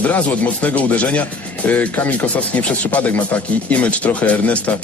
Od razu, od mocnego uderzenia e, Kamil Kosowski nie przez przypadek ma taki image trochę Ernesta e,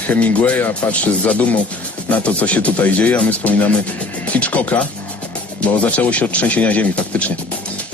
Hemingwaya, patrzy z zadumą na to, co się tutaj dzieje, a my wspominamy Hitchcocka, bo zaczęło się od trzęsienia ziemi faktycznie.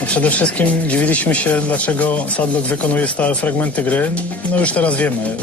No Przede wszystkim dziwiliśmy się, dlaczego Sadlock wykonuje stałe fragmenty gry. No już teraz wiemy.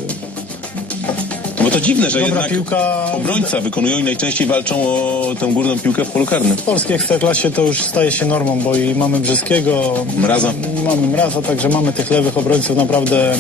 No bo to dziwne, że Dobra jednak piłka- obrońca wykonują i najczęściej walczą o tę górną piłkę w polu karnym. W polskiej ekstraklasie to już staje się normą, bo i mamy Brzyskiego, Mraza. mamy Mraza, także mamy tych lewych obrońców naprawdę e,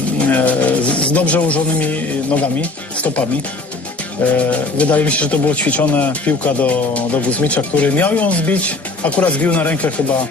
z, z dobrze ułożonymi nogami, stopami. E, wydaje mi się, że to było ćwiczone piłka do, do Guzmicza, który miał ją zbić, akurat zbił na rękę chyba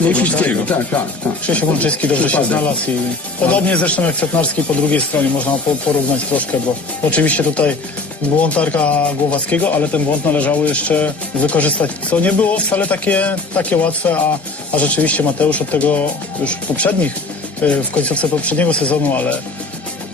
Wójcickiego. Tak, tak, tak. Krzysiu Mączyński dobrze się Przypadek. znalazł i podobnie zresztą jak Setnarski po drugiej stronie można po, porównać troszkę, bo oczywiście tutaj błąd Arka Głowackiego, ale ten błąd należało jeszcze wykorzystać, co nie było wcale takie, takie łatwe, a, a rzeczywiście Mateusz od tego już poprzednich, y, w końcówce poprzedniego sezonu, ale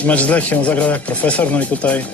mecz z Lechią zagrał jak profesor, no i tutaj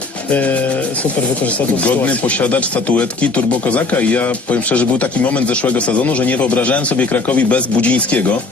super wykorzystał Godny posiadacz statuetki Turbo Kozaka i ja powiem szczerze, był taki moment zeszłego sezonu, że nie wyobrażałem sobie Krakowi bez Budzińskiego.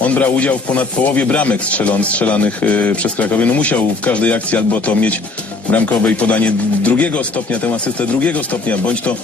On brał udział w ponad połowie bramek strzelon, strzelanych y, przez Krakowie. No musiał w każdej akcji albo to mieć bramkowe i podanie drugiego stopnia, tę asystę drugiego stopnia, bądź to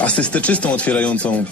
asystę czystą otwierającą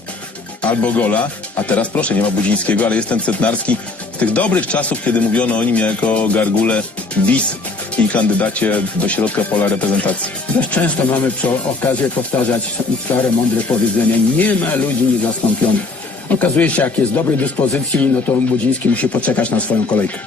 albo gola, a teraz proszę, nie ma Budzińskiego, ale jest ten Setnarski tych dobrych czasów, kiedy mówiono o nim jako gargule bis i kandydacie do środka pola reprezentacji. Dość często mamy przy okazję powtarzać stare, mądre powiedzenie. Nie ma ludzi niezastąpionych. Okazuje się, jak jest dobrej dyspozycji, no to Budziński musi poczekać na swoją kolejkę.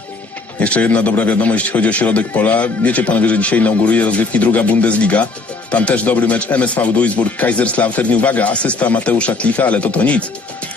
Jeszcze jedna dobra wiadomość, jeśli chodzi o środek pola. Wiecie panowie, że dzisiaj inauguruje rozgrywki druga Bundesliga. Tam też dobry mecz MSV Duisburg, Kaiserslautern. I uwaga, asysta Mateusza Klicha, ale to to nic.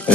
Yy,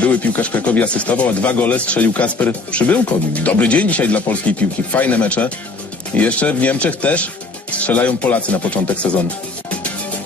były piłkarz Krakowi asystował, a dwa gole strzelił Kasper Przybyłko. Dobry dzień dzisiaj dla polskiej piłki. Fajne mecze. I jeszcze w Niemczech też strzelają Polacy na początek sezonu.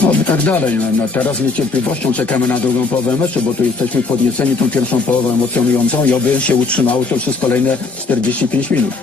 No i tak dalej. No, no, teraz z niecierpliwością czekamy na drugą połowę meczu, bo tu jesteśmy podnieceni tą pierwszą połową emocjonującą i oby się utrzymało to przez kolejne 45 minut.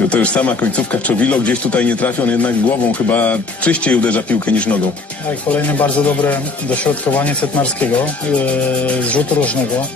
No to już sama końcówka Czowilo gdzieś tutaj nie trafi, on jednak głową chyba czyściej uderza piłkę niż nogą. No i kolejne bardzo dobre dośrodkowanie Setnarskiego yy, z rzutu rożnego.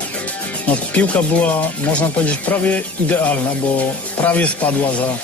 No, piłka była, można powiedzieć, prawie idealna, bo prawie spadła za